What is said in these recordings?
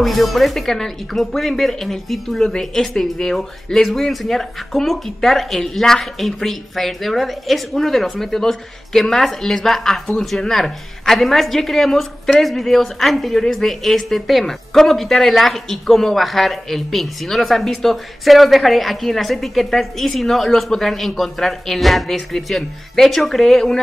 nuevo video para este canal y como pueden ver en el título de este video les voy a enseñar a cómo quitar el lag en Free Fire. De verdad es uno de los métodos que más les va a funcionar. Además ya creamos tres videos anteriores de este tema. Cómo quitar el lag y cómo bajar el ping. Si no los han visto se los dejaré aquí en las etiquetas y si no los podrán encontrar en la descripción. De hecho creé una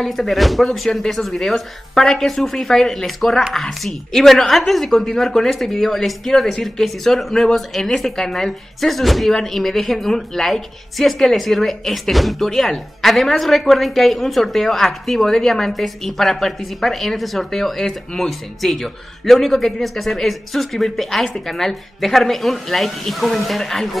lista de reproducción de esos videos para que su Free Fire les corra así. Y bueno antes de continuar con este video les quiero decir que si son nuevos en este canal se suscriban y me dejen un like si es que les sirve este tutorial. Además recuerden que hay un sorteo activo de diamantes y para participar en este sorteo es muy sencillo. Lo único que tienes que hacer es suscribirte a este canal, dejarme un like y comentar algo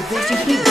positivo.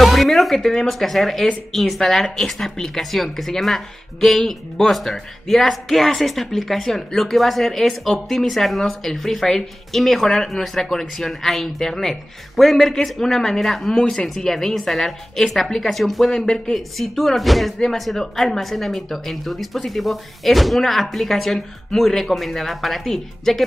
Lo primero que tenemos que hacer es instalar esta aplicación que se llama Game Buster. Dirás, ¿qué hace esta aplicación? Lo que va a hacer es optimizarnos el Free Fire y mejorar nuestra conexión a internet. Pueden ver que es una manera muy sencilla de instalar esta aplicación. Pueden ver que si tú no tienes demasiado almacenamiento en tu dispositivo, es una aplicación muy recomendada para ti, ya que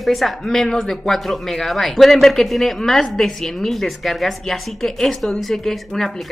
pesa menos de 4 megabytes. Pueden ver que tiene más de 100.000 descargas y así que esto dice que es una aplicación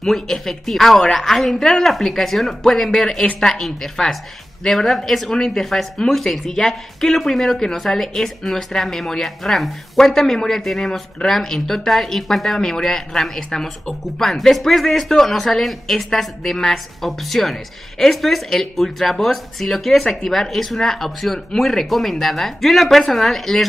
muy efectiva. Ahora, al entrar a la aplicación pueden ver esta interfaz. De verdad es una interfaz muy sencilla que lo primero que nos sale es nuestra memoria RAM. Cuánta memoria tenemos RAM en total y cuánta memoria RAM estamos ocupando. Después de esto nos salen estas demás opciones. Esto es el Ultra Boost. Si lo quieres activar es una opción muy recomendada. Yo en lo personal les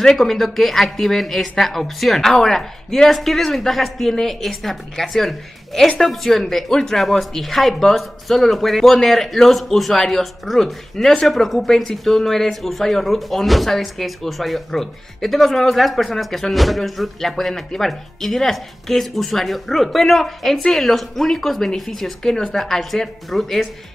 recomiendo que activen esta opción. Ahora dirás qué desventajas tiene esta aplicación. Esta opción de Ultra Boost y High Boost solo lo pueden poner los usuarios root. No se preocupen si tú no eres usuario root o no sabes qué es usuario root. De todos modos, las personas que son usuarios root la pueden activar. Y dirás, ¿qué es usuario root? Bueno, en sí, los únicos beneficios que nos da al ser root es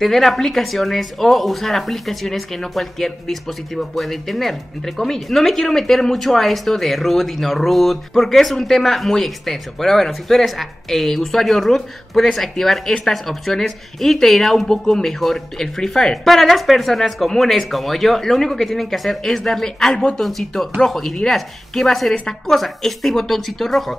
tener aplicaciones o usar aplicaciones que no cualquier dispositivo puede tener, entre comillas. No me quiero meter mucho a esto de root y no root, porque es un tema muy extenso. Pero bueno, si tú eres eh, usuario root, puedes activar estas opciones y te irá un poco mejor el Free Fire. Para las personas comunes como yo, lo único que tienen que hacer es darle al botoncito rojo. Y dirás, ¿qué va a hacer esta cosa? Este botoncito rojo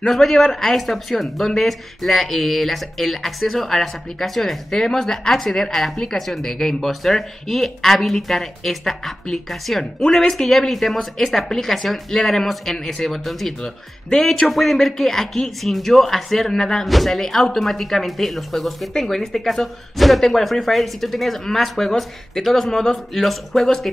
nos va a llevar a esta opción, donde es eh, el acceso a las aplicaciones. Debemos de acceder a la aplicación de Game Buster y habilitar esta aplicación. Una vez que ya habilitemos esta aplicación, le daremos en ese botoncito. De hecho, pueden ver que aquí, sin yo hacer nada, me sale automáticamente los juegos que tengo. En este caso, solo tengo el Free Fire. Si tú tienes más juegos, de todos modos, los juegos que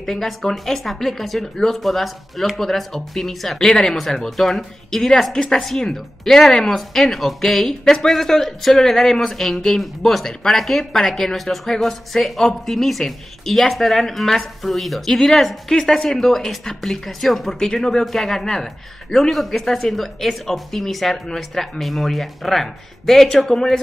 tengas con esta aplicación los podrás, los podrás optimizar. Le daremos al botón y dirás, ¿qué está haciendo? Le daremos en OK. Después de esto, solo le daremos en Game Buster. ¿Para qué? Para que nuestros juegos se optimicen y ya estarán más fluidos. Y dirás, ¿qué está haciendo esta aplicación? Porque yo no veo que haga nada. Lo único que está haciendo es optimizar nuestra memoria RAM. De hecho, como les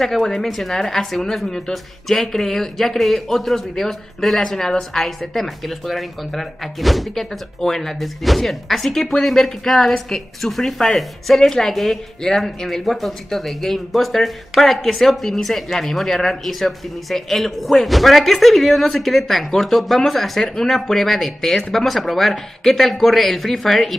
acabo de mencionar hace unos minutos, ya creé, ya creé otros videos relacionados a este tema, que los podrán encontrar aquí en las etiquetas o en la descripción. Así que pueden ver que cada vez que su Free Fire se les lague, le dan en el botoncito de Game Buster para que se optimice la memoria RAM y se optimice el juego para que este video no se quede tan corto, vamos a hacer una prueba de test. Vamos a probar qué tal corre el Free Fire y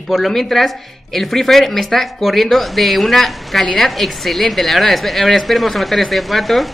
por lo mientras el Free Fire me está corriendo de una calidad excelente, la verdad. A ver, esperemos a matar a este pato.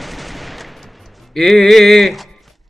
Eh,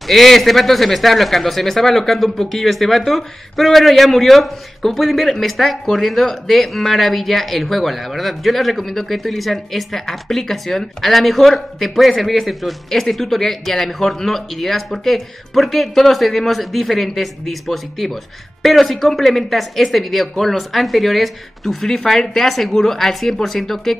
este vato se me estaba bloqueando, se me estaba bloqueando un poquillo este vato Pero bueno, ya murió. Como pueden ver, me está corriendo de maravilla el juego, la verdad. Yo les recomiendo que utilicen esta aplicación. A lo mejor te puede servir este, este tutorial y a lo mejor no Y dirás, ¿por qué? Porque todos tenemos diferentes dispositivos. Pero si complementas este video con los anteriores Tu Free Fire te aseguro al 100% que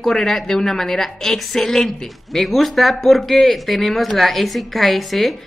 correrá de una manera excelente. Me gusta porque tenemos la SKS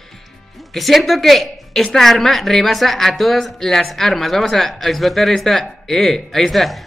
que siento que esta arma rebasa a todas las armas. Vamos a, explotar esta. Eh, ahí está.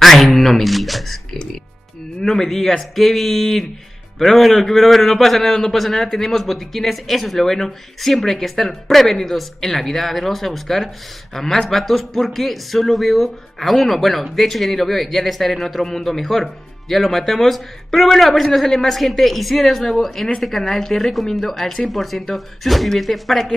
Ay, no me digas, Kevin. No me digas, Kevin. Pero bueno, pero bueno, no pasa nada, no pasa nada. Tenemos botiquines, eso es lo bueno. Siempre hay que estar prevenidos en la vida. A ver, vamos a buscar a más vatos porque solo veo a uno. Bueno, de hecho ya ni lo veo, ya de estar en otro mundo mejor ya lo matamos. Pero bueno, a ver si nos sale más gente. Y si eres nuevo en este canal, te recomiendo al 100% suscribirte para que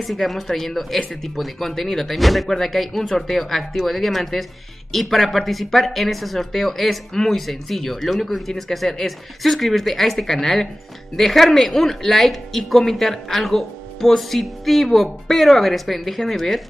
sigamos trayendo este tipo de contenido. También recuerda que hay un sorteo activo de diamantes. Y para participar en ese sorteo es muy sencillo. Lo único que tienes que hacer es suscribirte a este canal, dejarme un like y comentar algo positivo. Pero a ver, esperen, déjenme ver.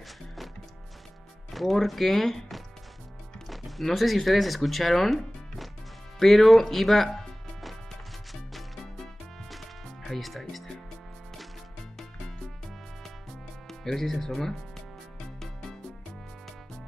Porque... No sé si ustedes escucharon. Pero iba... Ahí está, ahí está. A ver si se asoma.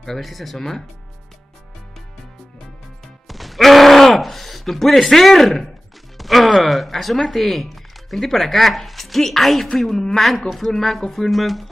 A ver si se asoma. ¡No puede ser! ¡Ah! ¡Asómate! Vente para acá. Es que, ay, fui un manco, fui un manco, fui un manco.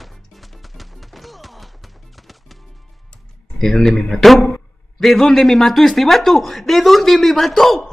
¿De dónde me mató? ¿De dónde me mató este vato? ¿De dónde me mató?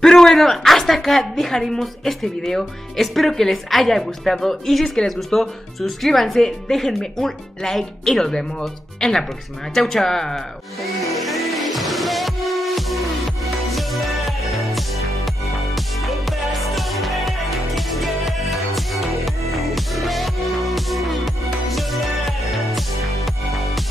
Pero bueno, hasta acá dejaremos este video. Espero que les haya gustado. Y si es que les gustó, suscríbanse, déjenme un like y nos vemos en la próxima. Chau, chau.